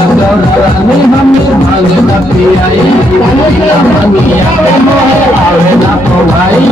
रानी हमें भाँग न पियाई मंगिया आवे ना तो भाई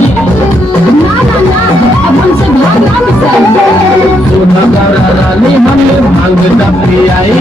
ना रानी हमें भाँग न पियाई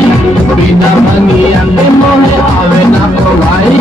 बिना मंगिया के मोहे आवे ना तो भाई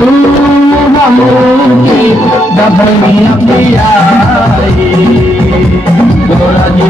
तू बहू की पियाई गोरा जी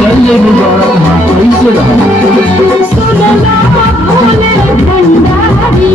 कैसे रहो सुनला भोले भंडारी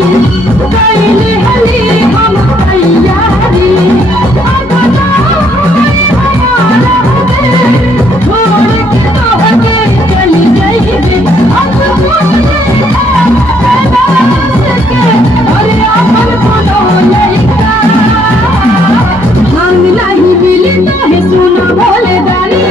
तोहे सुना भोले दानी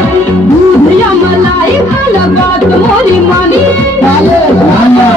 दूध या मलाई वाला बात मोरी मानी। नाना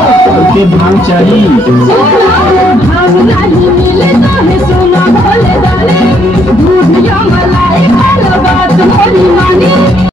के भाँग चाहिए सुना भाँग नहीं मिली।